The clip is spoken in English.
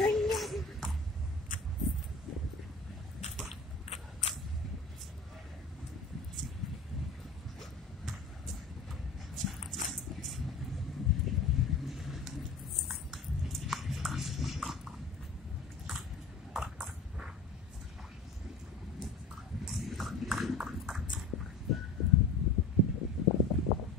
真呀！